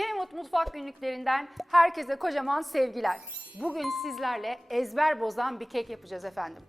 Kmut Mutfak Günlüklerinden herkese kocaman sevgiler. Bugün sizlerle ezber bozan bir kek yapacağız efendim.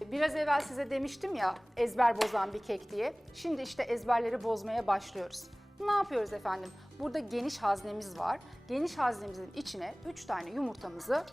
Biraz evvel size demiştim ya ezber bozan bir kek diye. Şimdi işte ezberleri bozmaya başlıyoruz. Ne yapıyoruz efendim? Burada geniş haznemiz var. Geniş haznemizin içine 3 tane yumurtamızı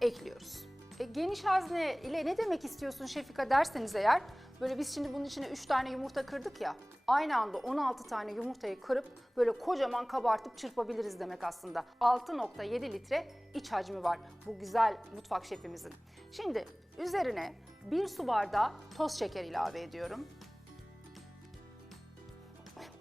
ekliyoruz. E, geniş hazne ile ne demek istiyorsun Şefika derseniz eğer, böyle biz şimdi bunun içine 3 tane yumurta kırdık ya, aynı anda 16 tane yumurtayı kırıp böyle kocaman kabartıp çırpabiliriz demek aslında. 6.7 litre iç hacmi var bu güzel mutfak şefimizin. Şimdi üzerine 1 su bardağı toz şeker ilave ediyorum.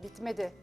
Bitmedi.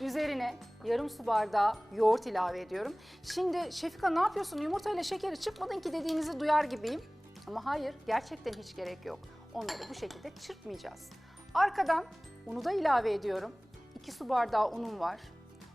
Üzerine yarım su bardağı yoğurt ilave ediyorum. Şimdi Şefika ne yapıyorsun? Yumurtayla şekeri çıkmadın ki dediğinizi duyar gibiyim. Ama hayır, gerçekten hiç gerek yok. Onları bu şekilde çırpmayacağız. Arkadan unu da ilave ediyorum. 2 su bardağı unum var.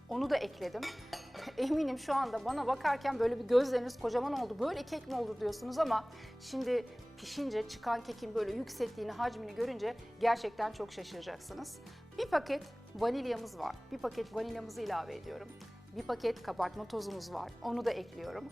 Onu da ekledim. Eminim şu anda bana bakarken böyle bir gözleriniz kocaman oldu. Böyle kek mi olur diyorsunuz ama şimdi pişince çıkan kekin böyle yüksekliğini, hacmini görünce gerçekten çok şaşıracaksınız. Bir paket vanilyamız var. Bir paket vanilyamızı ilave ediyorum. Bir paket kabartma tozumuz var. Onu da ekliyorum.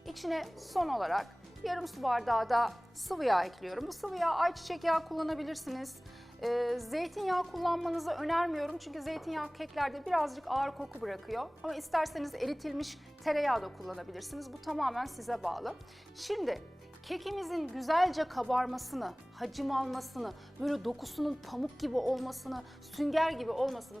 İçine son olarak yarım su bardağı da sıvı yağ ekliyorum. Bu sıvı yağ ayçiçek yağı kullanabilirsiniz. Ee, zeytinyağı kullanmanızı önermiyorum çünkü zeytinyağı keklerde birazcık ağır koku bırakıyor. Ama isterseniz eritilmiş tereyağı da kullanabilirsiniz. Bu tamamen size bağlı. Şimdi kekimizin güzelce kabarmasını, hacim almasını, böyle dokusunun pamuk gibi olmasını, sünger gibi olmasını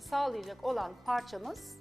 sağlayacak olan parçamız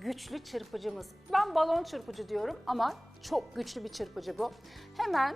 güçlü çırpıcımız. Ben balon çırpıcı diyorum ama çok güçlü bir çırpıcı bu. Hemen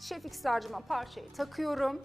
şef X'larcıma parçayı takıyorum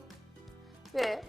ve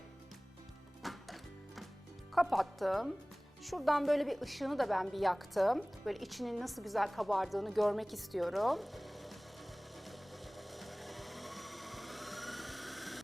kapattım. Şuradan böyle bir ışığını da ben bir yaktım. Böyle içinin nasıl güzel kabardığını görmek istiyorum.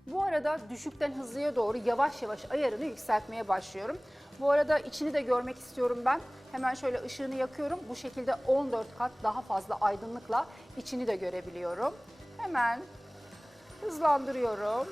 Bu arada düşükten hızlıya doğru yavaş yavaş ayarını yükseltmeye başlıyorum. Bu arada içini de görmek istiyorum ben. Hemen şöyle ışığını yakıyorum. Bu şekilde 14 kat daha fazla aydınlıkla içini de görebiliyorum. Hemen hızlandırıyorum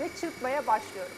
ve çırpmaya başlıyorum.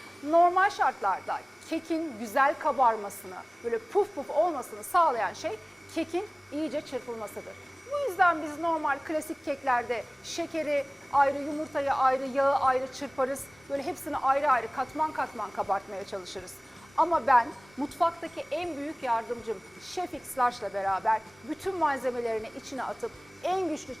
Normal şartlarda kekin güzel kabarmasını, böyle puf puf olmasını sağlayan şey kekin iyice çırpılmasıdır. Bu yüzden biz normal klasik keklerde şekeri ayrı, yumurtayı ayrı, yağı ayrı çırparız. Böyle hepsini ayrı ayrı katman katman kabartmaya çalışırız. Ama ben mutfaktaki en büyük yardımcım Chef X Large'la beraber bütün malzemelerini içine atıp en güçlü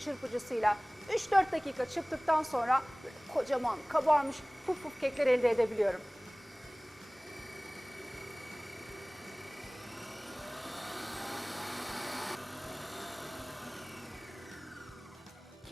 çırpıcısıyla 3-4 dakika çırptıktan sonra kocaman kabarmış puf puf kekler elde edebiliyorum.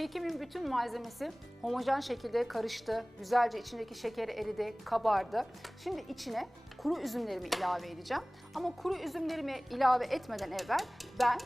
Kekimin bütün malzemesi homojen şekilde karıştı. Güzelce içindeki şekeri eridi, kabardı. Şimdi içine kuru üzümlerimi ilave edeceğim. Ama kuru üzümlerimi ilave etmeden evvel ben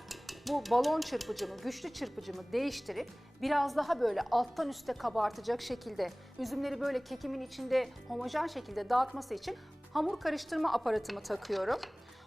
bu balon çırpıcımı, güçlü çırpıcımı değiştirip biraz daha böyle alttan üste kabartacak şekilde üzümleri böyle kekimin içinde homojen şekilde dağıtması için hamur karıştırma aparatımı takıyorum.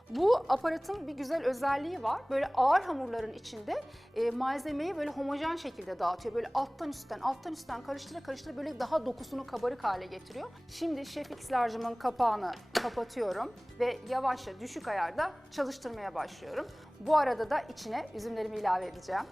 Bu aparatın bir güzel özelliği var. Böyle ağır hamurların içinde e, malzemeyi böyle homojen şekilde dağıtıyor. Böyle alttan üstten, alttan üstten karıştıra karıştıra böyle daha dokusunu kabarık hale getiriyor. Şimdi Chef X Large'ımın kapağını kapatıyorum ve yavaşça düşük ayarda çalıştırmaya başlıyorum. Bu arada da içine üzümlerimi ilave edeceğim.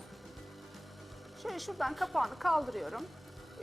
Şöyle şuradan kapağını kaldırıyorum.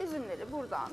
Üzümleri buradan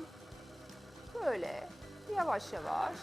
böyle yavaş yavaş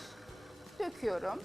döküyorum.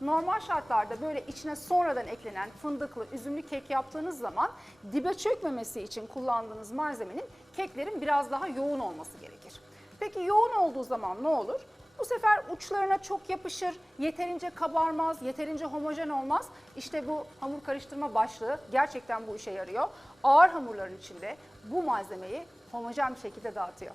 Normal şartlarda böyle içine sonradan eklenen fındıklı, üzümlü kek yaptığınız zaman dibe çökmemesi için kullandığınız malzemenin keklerin biraz daha yoğun olması gerekir. Peki yoğun olduğu zaman ne olur? Bu sefer uçlarına çok yapışır, yeterince kabarmaz, yeterince homojen olmaz. İşte bu hamur karıştırma başlığı gerçekten bu işe yarıyor. Ağır hamurların içinde bu malzemeyi homojen bir şekilde dağıtıyor.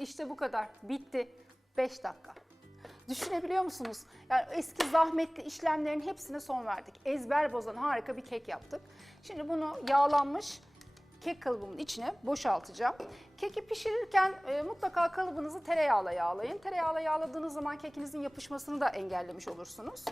İşte bu kadar. Bitti. 5 dakika. Düşünebiliyor musunuz? Yani eski zahmetli işlemlerin hepsine son verdik. Ezber bozan harika bir kek yaptık. Şimdi bunu yağlanmış kek kalıbımın içine boşaltacağım. Keki pişirirken e, mutlaka kalıbınızı tereyağla yağlayın. Tereyağla yağladığınız zaman kekinizin yapışmasını da engellemiş olursunuz.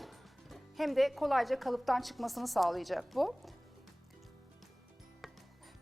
Hem de kolayca kalıptan çıkmasını sağlayacak bu.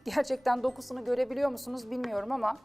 Gerçekten dokusunu görebiliyor musunuz bilmiyorum ama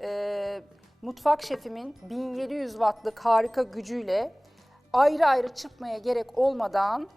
e, mutfak şefimin 1700 wattlık harika gücüyle ayrı ayrı çırpmaya gerek olmadan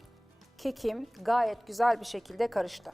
kekim gayet güzel bir şekilde karıştı.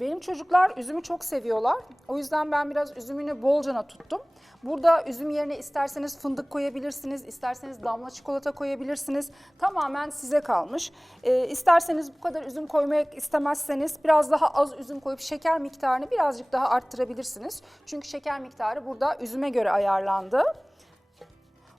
Benim çocuklar üzümü çok seviyorlar. O yüzden ben biraz üzümünü bolcana tuttum. Burada üzüm yerine isterseniz fındık koyabilirsiniz, isterseniz damla çikolata koyabilirsiniz. Tamamen size kalmış. Ee, isterseniz bu kadar üzüm koymak istemezseniz biraz daha az üzüm koyup şeker miktarını birazcık daha arttırabilirsiniz. Çünkü şeker miktarı burada üzüme göre ayarlandı.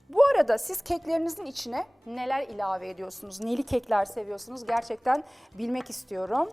Bu arada siz keklerinizin içine neler ilave ediyorsunuz? Neli kekler seviyorsunuz? Gerçekten bilmek istiyorum.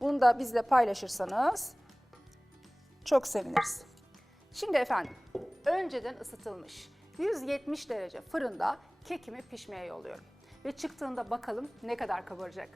Bunu da bizle paylaşırsanız çok seviniriz. Şimdi efendim, önceden ısıtılmış 170 derece fırında kekimi pişmeye yolluyorum. Ve çıktığında bakalım ne kadar kabaracak.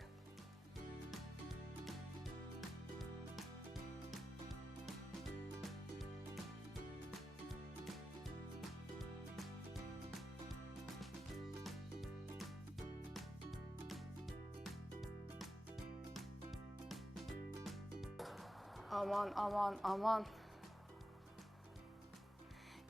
Aman aman aman.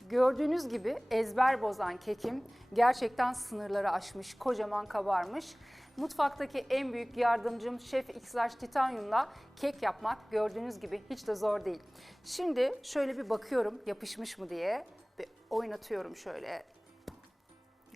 Gördüğünüz gibi ezber bozan kekim gerçekten sınırları aşmış, kocaman kabarmış. Mutfaktaki en büyük yardımcım Şef Xlash Titanium'la kek yapmak gördüğünüz gibi hiç de zor değil. Şimdi şöyle bir bakıyorum yapışmış mı diye bir oynatıyorum şöyle.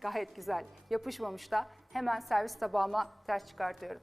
Gayet güzel. Yapışmamış da hemen servis tabağıma ters çıkartıyorum.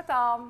Tatam!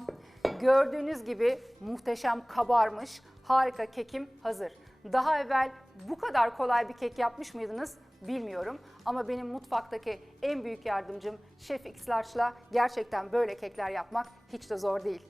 Gördüğünüz gibi muhteşem kabarmış, harika kekim hazır. Daha evvel bu kadar kolay bir kek yapmış mıydınız bilmiyorum. Ama benim mutfaktaki en büyük yardımcım Şef X Large'la gerçekten böyle kekler yapmak hiç de zor değil.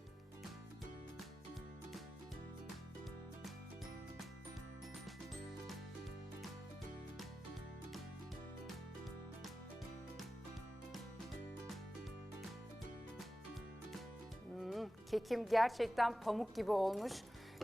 Kekim gerçekten pamuk gibi olmuş,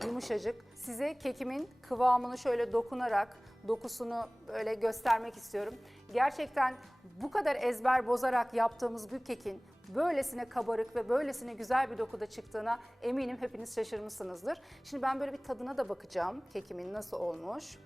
yumuşacık. Size kekimin kıvamını şöyle dokunarak, dokusunu böyle göstermek istiyorum. Gerçekten bu kadar ezber bozarak yaptığımız bu kekin böylesine kabarık ve böylesine güzel bir dokuda çıktığına eminim hepiniz şaşırmışsınızdır. Şimdi ben böyle bir tadına da bakacağım kekimin nasıl olmuş.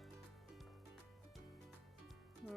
Hmm,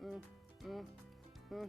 hmm, hmm,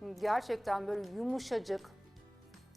hmm. Gerçekten böyle yumuşacık,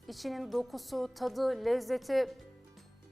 İçinin dokusu, tadı, lezzeti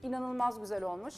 inanılmaz güzel olmuş.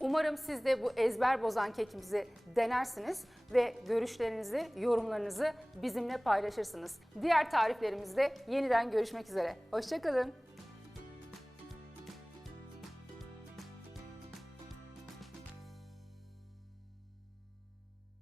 Umarım siz de bu ezber bozan kekimizi denersiniz ve görüşlerinizi, yorumlarınızı bizimle paylaşırsınız. Diğer tariflerimizde yeniden görüşmek üzere. Hoşçakalın.